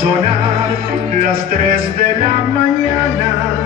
sonar las tres de la mañana.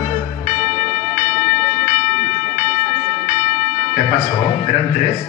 ¿Qué pasó? ¿Eran tres?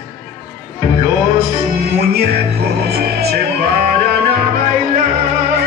Los muñecos se paran a bailar.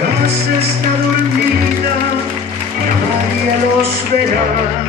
La casa está dormida, nadie los verá.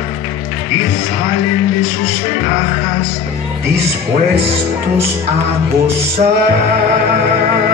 Y salen de sus cajas dispuestos a gozar.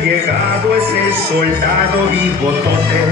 Llegado es el soldado bigotote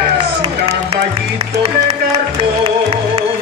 en su caballito de cartón.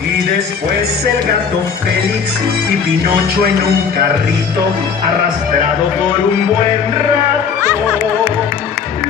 Y después el gato Félix y Pinocho en un carrito arrastrado por un buen rato.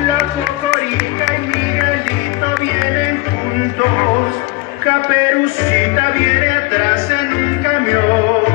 La Cocorica y Miguelito vienen juntos, Caperucita viene atrás en un camión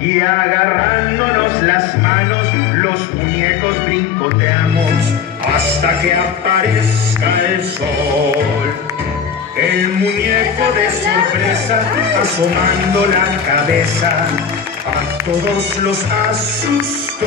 y agarrándonos las manos los hasta que aparezca el sol. El muñeco de sorpresa asomando la cabeza a todos los asustó.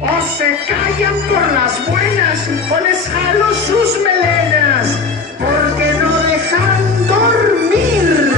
O se callan por las buenas o les jalo sus melenas porque no dejan dormir.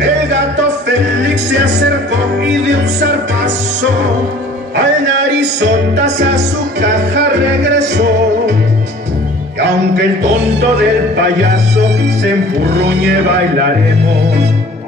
El gato Félix se acercó y de un zarpazo al narizotas a su caja regresó. Y aunque el tonto del payaso se empurruñe, bailaremos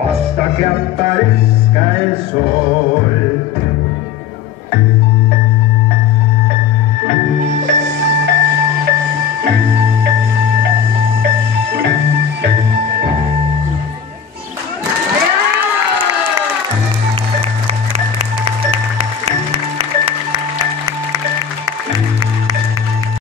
hasta que aparezca el sol.